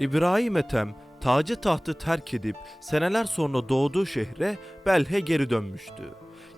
İbrahim Ethem tacı tahtı terk edip seneler sonra doğduğu şehre Belhe geri dönmüştü.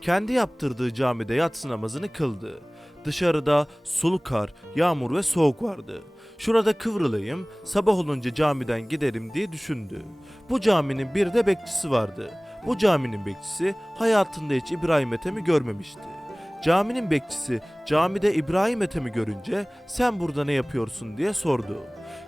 Kendi yaptırdığı camide yatsı namazını kıldı. Dışarıda sulu kar, yağmur ve soğuk vardı. Şurada kıvrılayım, sabah olunca camiden giderim diye düşündü. Bu caminin bir de bekçisi vardı. Bu caminin bekçisi hayatında hiç İbrahim Ethem'i görmemişti. Caminin bekçisi camide İbrahim Ethem'i görünce sen burada ne yapıyorsun diye sordu.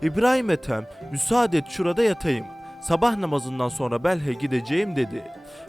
İbrahim Ethem müsaade et şurada yatayım. Sabah namazından sonra Belhe gideceğim dedi.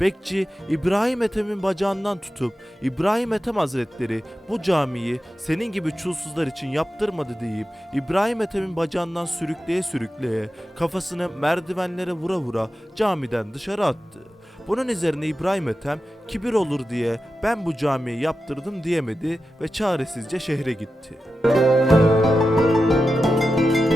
Bekçi İbrahim Ethem'in bacağından tutup İbrahim Ethem Hazretleri bu camiyi senin gibi çulsuzlar için yaptırmadı deyip İbrahim Ethem'in bacağından sürükleye sürükleye kafasını merdivenlere vura vura camiden dışarı attı. Bunun üzerine İbrahim Ethem kibir olur diye ben bu camiyi yaptırdım diyemedi ve çaresizce şehre gitti.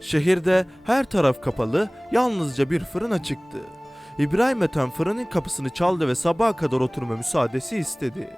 Şehirde her taraf kapalı, yalnızca bir fırın açıktı. İbrahim Ethem fırının kapısını çaldı ve sabaha kadar oturma müsaadesi istedi.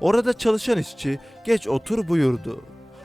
Orada çalışan işçi geç otur buyurdu.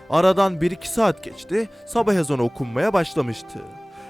Aradan bir iki saat geçti, sabah ezanı okunmaya başlamıştı.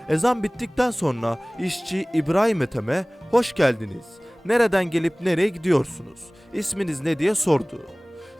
Ezan bittikten sonra işçi İbrahim Ethem'e hoş geldiniz. Nereden gelip nereye gidiyorsunuz? İsminiz ne diye sordu.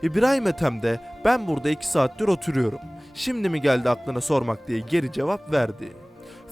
İbrahim Ethem de ben burada iki saattir oturuyorum. Şimdi mi geldi aklına sormak diye geri cevap verdi.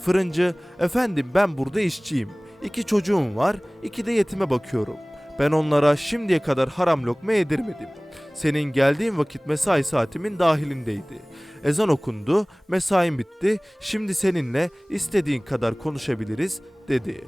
Fırıncı, efendim ben burada işçiyim. İki çocuğum var, iki de yetime bakıyorum. Ben onlara şimdiye kadar haram lokma yedirmedim. Senin geldiğin vakit mesai saatimin dahilindeydi. Ezan okundu, mesain bitti. Şimdi seninle istediğin kadar konuşabiliriz, dedi.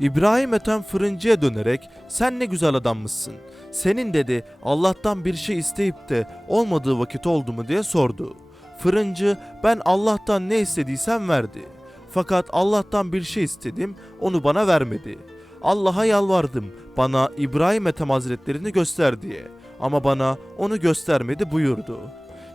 İbrahim Ethem fırıncıya dönerek sen ne güzel adammışsın. Senin dedi Allah'tan bir şey isteyip de olmadığı vakit oldu mu diye sordu. Fırıncı ben Allah'tan ne istediysem verdi. Fakat Allah'tan bir şey istedim onu bana vermedi. Allah'a yalvardım bana İbrahim Ethem Hazretlerini göster diye. Ama bana onu göstermedi buyurdu.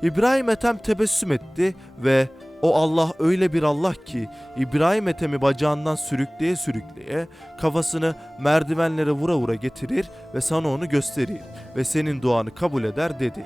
İbrahim Ethem tebessüm etti ve o Allah öyle bir Allah ki İbrahim Ethem'i bacağından sürükleye sürükleye kafasını merdivenlere vura vura getirir ve sana onu gösterir ve senin duanı kabul eder dedi.